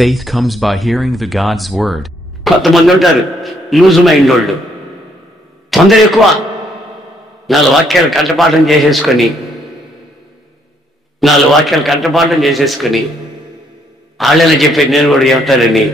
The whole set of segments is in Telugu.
Faith comes by hearing the God's word. కొంతమంది ఉంటారు లూజ్ మైండ్ వాళ్ళు తొందర ఎక్కువ నాలుగు వాక్యాలు కంఠపాఠం చేసేసుకొని నాలుగు వాక్యాలు కంఠపాఠం చేసేసుకొని వాళ్ళైనా చెప్పేది నేను కూడా చెప్తానని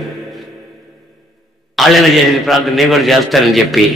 వాళ్ళైనా చేసేది ప్రార్థన నేను కూడా చేస్తానని చెప్పి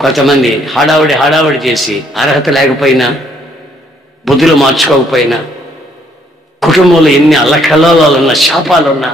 కొంతమంది హడావుడి హడావుడి చేసి అర్హత లేకపోయినా బుద్ధులు మార్చుకోకపోయినా కుటుంబంలో ఎన్ని అల్లకల్లోలున్నా శాపాలున్నా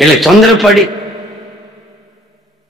వీళ్ళకి తొందరపడి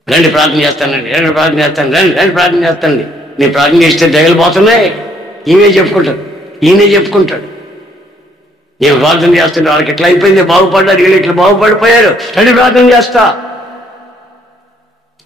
రండి ప్రార్థన చేస్తానండి రండి ప్రార్థన చేస్తాను రండి రండి ప్రార్థన చేస్తానండి. నేను ప్రార్థన చేస్తే తగిలిపోతున్నాయి ఈమె చెప్పుకుంటాడు ఈయనే చెప్పుకుంటాడు. నేను ప్రార్థన చేస్తుంటే వాళ్ళకి ఇట్లా అయిపోయింది? బాగుపడ్డారు వీళ్ళు ఇట్లా బాగుపడిపోయారు? రండి ప్రార్థన చేస్తా.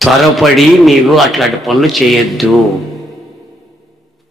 త్వరపడి నీవు అట్లాంటి పనులు చేయొద్దు.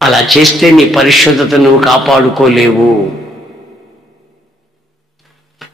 అలా చేస్తే నీ పరిశుద్ధత నువ్వు కాపాడుకోలేవు.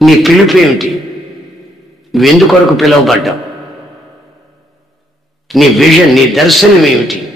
నీ పిలుపు ఏమిటి? నువ్వెందుకొరకు పిలువబడ్డావు? నీ విజన్ నీ దర్శనం ఏమిటి?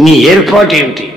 నీ ఏర్పాటు ఏమిటి?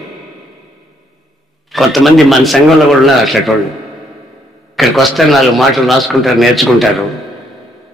కొంతమంది మన సంఘంలో కూడా ఉన్నారు అట్లాంటి ఇక్కడికి వస్తారు నాలుగు మాటలు రాసుకుంటారు నేర్చుకుంటారు.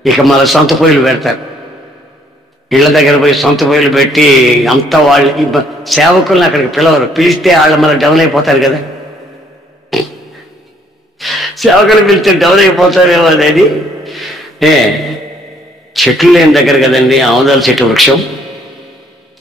ఇక మన సొంత పొయ్యిలు పెడతారు. ఇళ్ళ దగ్గర పోయి సొంత పొయ్యిలు పెట్టి అంతా వాళ్ళు సేవకులను సేవకుల్ని అక్కడికి పిలవరు. పిలిస్తే వాళ్ళు మళ్ళీ డౌన్ అయిపోతారు కదా. సేవకులు పిలిస్తే డౌన్ అయిపోతారేమో అనేది ఏ చెట్లు లేని దగ్గర కదండి ఆముదాల చెట్టు వృక్షం.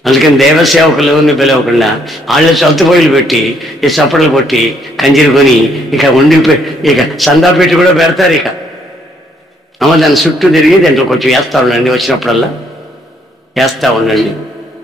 అందుకని దేవ సేవకులు ఎవరిని పిలవకుండా వాళ్ళు సొంత పెట్టి ఈ చప్పట్లు కొట్టి కంజీరు కొని ఇక ఉండి ఇక సందా పెట్టి కూడా పెడతారు ఇక. అమ్మ దాని చుట్టూ తిరిగి దాంట్లో కొంచెం వేస్తా ఉండండి వచ్చినప్పుడల్లా. వేస్తా ఉండండి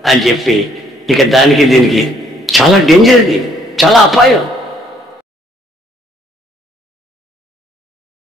అని చెప్పి ఇక దానికి దీనికి చాలా డేంజర్ ఇది. చాలా అపాయం.